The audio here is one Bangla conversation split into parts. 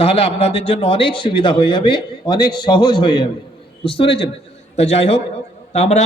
তাহলে আপনাদের জন্য অনেক সুবিধা হয়ে যাবে, অনেক সহজ হয়ে যাবে। বুঝতে পেরেছেন? তা যাই হোক আমরা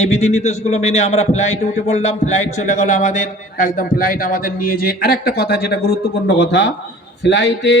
এই বিধি নির্দেশগুলো মেনে আমরা ফ্লাইটে উঠে পড়লাম ফ্লাইট চলে গেল আমাদের, একদম ফ্লাইট আমাদের নিয়ে যে আরেকটা কথা যেটা গুরুত্বপূর্ণ কথা ফ্লাইটে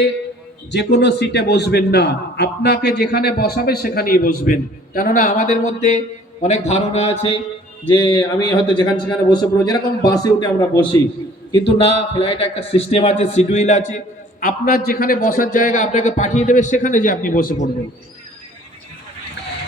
যে কোনো সিটে বসবেন না, আপনাকে যেখানে বসাবে সেখানেই বসবেন। কেননা আমাদের মধ্যে অনেক ধারণা আছে যে আমি হয়তো যেখানে সেখানে বসে পড়ব, যেরকম বাসে উঠে আমরা বসি। কিন্তু না ফ্লাইট একটা সিস্টেম আছে শিডিউল আছে আপনার যেখানে বসার জায়গা আপনাকে পাঠিয়ে দেবে, সেখানে যে আপনি বসে পড়বেন।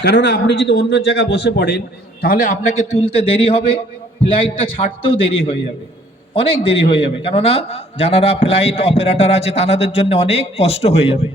কেননা আপনি যদি অন্য জায়গায় বসে পড়েন, তাহলে আপনাকে তুলতে দেরি হবে, ফ্লাইটটা ছাড়তেও দেরি হয়ে যাবে। অনেক দেরি হয়ে যাবে। কেননা যারা ফ্লাইট অপারেটর আছে তাদের জন্য অনেক কষ্ট হয়ে যাবে।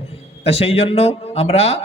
তা সেই জন্য আমরা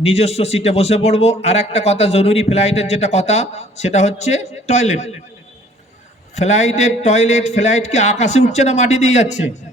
নিজস্ব সিটে বসে পড়ব। আর একটা কথা জরুরি, ফ্লাইটের যেটা কথা, সেটা হচ্ছে টয়লেট। ফ্লাইটের টয়লেট, ফ্লাইট কি আকাশে উঠছে না মাটি দিয়ে যাচ্ছে?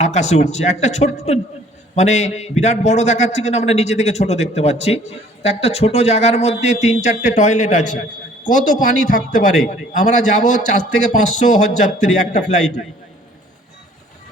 আকাশে উঠছে একটা ছোট্ট মানে বিরাট বড় দেখাচ্ছে কিন্তু আমরা নিচে থেকে ছোট দেখতে পাচ্ছি। একটা ছোট জায়গার মধ্যে তিন চারটে টয়লেট আছে। কত পানি থাকতে পারে? আমরা যাব চার থেকে পাঁচশো হজযাত্রী একটা ফ্লাইটে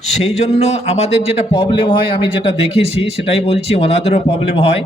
সেই জন্য আমাদের যেটা প্রবলেম হয়, আমি যেটা দেখেছি, সেটাই বলছি ওনাদেরও প্রবলেম হয়।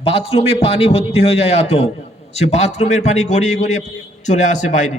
বাথরুমে পানি ভর্তি হয়ে যায় এত। সে বাথরুমের পানি গড়িয়ে গড়িয়ে চলে আসে বাইরে।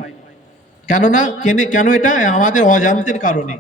কেননা, কেনে, কেন এটা? আমাদের অজান্তের কারণে।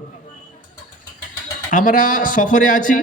আমরা সফরে আছি,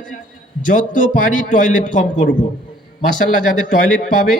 যত পারি টয়লেট কম করব। মাসাল্লাহ যাদের টয়লেট পাবে,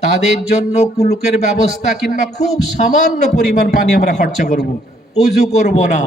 তাদের জন্য কুলুকের ব্যবস্থা কিংবা খুব সামান্য পরিমাণ পানি আমরা খরচা করব। উজু করব না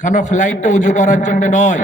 কেন ফ্লাইটটা উজু করার জন্য নয়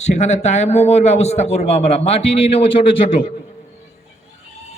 সেখানে তায়াম্মুমের ব্যবস্থা করব আমরা মাটি নিয়ে নেব ছোট ছোট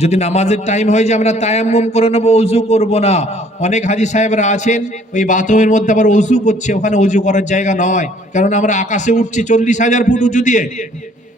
যদি নামাজের টাইম হয় যে আমরা তায়াম্মুম করে নেব, উজু করব না। অনেক হাজি সাহেবরা আছেন, ওই বাথরুমের মধ্যে আবার উজু করছে, ওখানে উজু করার জায়গা নয়। কারণ আমরা আকাশে উঠছি, চল্লিশ হাজার ফুট উঁচু দিয়ে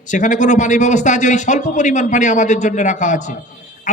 সেখানে কোনো পানি ব্যবস্থা আছে? ওই স্বল্প পরিমাণ পানি আমাদের জন্য রাখা আছে।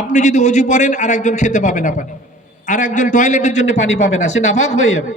আপনি যদি অজু করেন আর একজন খেতে পাবে না পানি। আর একজন টয়লেটের জন্য পানি পাবে না, সে নাপাক হয়ে যাবে।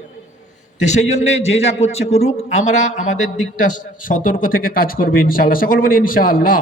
তো সেই জন্য যে যা করছে করুক, আমরা আমাদের দিকটা সতর্ক থেকে কাজ করব ইনশাআল্লাহ। সকল বলি ইনশাআল্লাহ।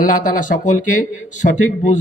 আল্লাহ তালা সকলকে সঠিক বুঝ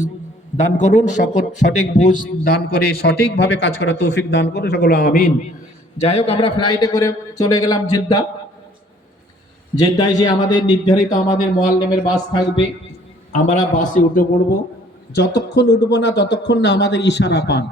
দান করুন, সকল সঠিক বুঝ দান করে সঠিকভাবে কাজ করার তৌফিক দান করুন, সকল আমিন। যাই হোক, আমরা ফ্লাইটে করে চলে গেলাম জেদ্দা। জেদ্দায় যে আমাদের নির্ধারিত আমাদের মোয়াল্লেমের বাস থাকবে, আমরা বাসে উঠে পড়ব। যতক্ষণ উঠবো না, ততক্ষণ না আমাদের ইশারা পান।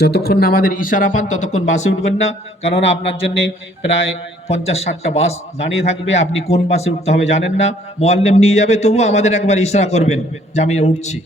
যতক্ষণ না আমাদের ইশারা পান, ততক্ষণ বাসে উঠবেন না। কারণ আপনার জন্য প্রায় পঞ্চাশ ষাটটা বাস দাঁড়িয়ে থাকবে। আপনি কোন বাসে উঠতে হবে জানেন না। মোয়াল্লেম নিয়ে যাবে তবু আমাদের একবার ইশারা করবেন যে আমি উঠছি।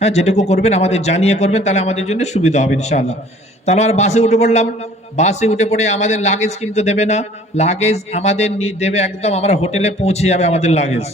হ্যাঁ যেটুকু করবেন, আমাদের জানিয়ে করবেন, তাহলে আমাদের জন্য সুবিধা হবে, ইনশাআল্লাহ। তাহলে আর বাসে উঠে পড়লাম। বাসে উঠে পড়ে আমাদের লাগেজ কিন্তু দেবে না। লাগেজ আমাদের দেবে একদম, আমরা হোটেলে পৌঁছে যাবে আমাদের লাগেজ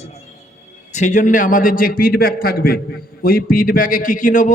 সেই জন্য আমাদের যে পিট ব্যাগ থাকবে, ওই পিট ব্যাগে কি কি নেব?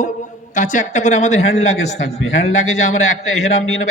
কাছে একটা করে আমাদের হ্যান্ড লাগেজ থাকবে। হ্যান্ড লাগেজে আমরা একটা এহেরাম নিয়ে নেব